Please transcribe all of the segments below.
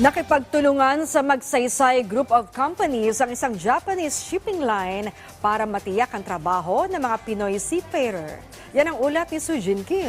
Nakipagtulungan sa Magsaysay Group of Companies ang isang Japanese shipping line para matiyak ang trabaho ng mga Pinoy seafarer. Yan ang ulat ni Sujin Kim.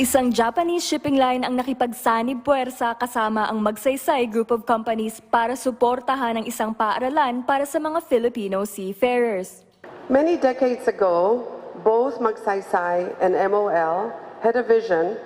Isang Japanese shipping line ang nakipagsanib puwersa kasama ang Magsaysay Group of Companies para suportahan ang isang paaralan para sa mga Filipino seafarers. Many decades ago, both Magsaysay and MOL had a vision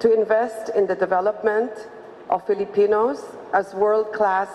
to invest in the development of Filipinos as world-class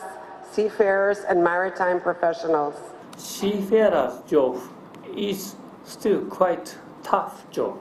seafarers and maritime professionals. seafarer's job is still quite tough job.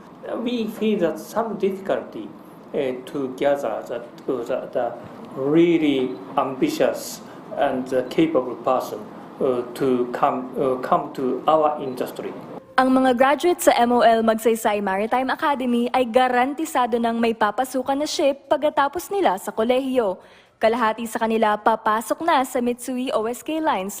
We feel that some difficulty uh, to gather uh, the, the really ambitious and uh, capable person uh, to come uh, come to our industry. Ang mga graduates sa MOL Magsaysay Maritime Academy ay garantisado ng may papasukan na ship pagkatapos nila sa kolehiyo. Kalahati sa kanila papasok na sa Mitsui OSK Lines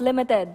Limited.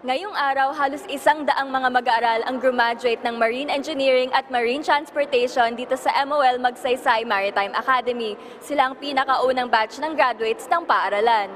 Ngayong araw, halos isang daang mga mag-aaral ang graduate ng Marine Engineering at Marine Transportation dito sa MOL Magsaysay Maritime Academy. Sila ang pinakaunang batch ng graduates ng paaralan.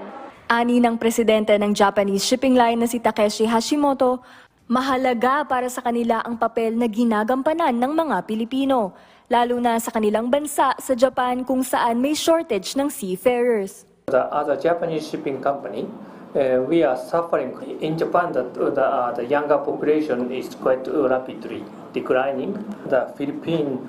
Ani ng presidente ng Japanese shipping line na si Takeshi Hashimoto, mahalaga para sa kanila ang papel na ginagampanan ng mga Pilipino, lalo na sa kanilang bansa sa Japan kung saan may shortage ng seafarers. The other Japanese shipping company, uh, we are suffering in Japan. That the, uh, the younger population is quite rapidly declining. The Philippine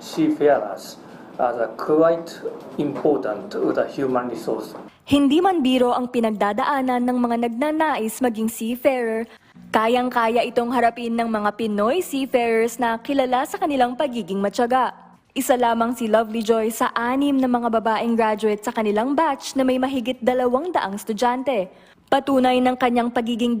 seafarers are the quite important to the human resource. Hindi man biro ang pinagdadaanan ng mga nagnanais maging seafarer, kayang-kaya itong harapin ng mga Pinoy seafarers na kilala sa kanilang pagiging matyaga. Isa lamang si Lovely Joy sa anim na mga babaeng graduate sa kanilang batch na may mahigit dalawang daang estudyante. Patunay ng kanyang pagiging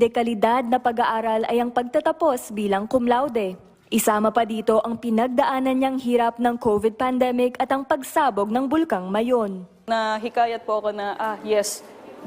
dekalidad na pag-aaral ay ang pagtatapos bilang cum laude. Isama pa dito ang pinagdaanan niyang hirap ng COVID pandemic at ang pagsabog ng bulkang Mayon. na hikayat po ako na, ah, yes,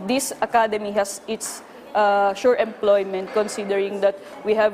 this academy has its uh, sure employment considering that we have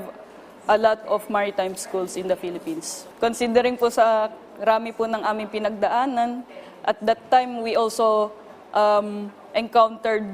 a lot of maritime schools in the Philippines. Considering po sa rami po ng aming pinagdaanan, at that time we also um, encountered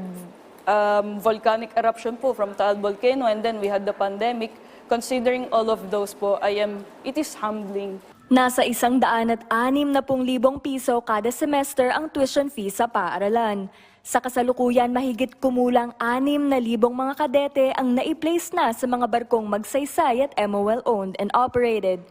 um, volcanic eruption po from Taal Volcano and then we had the pandemic. Considering all of those po, I am, it is humbling Nasa isang daan at anim na pung libong piso kada semester ang tuition fee sa paaralan. Sa kasalukuyan, mahigit kumulang anim na libong mga kadete ang naiplace na sa mga barkong magsaysay at MOL owned and operated.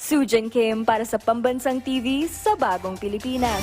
Sujin Kim para sa Pambansang TV sa Bagong Pilipinas.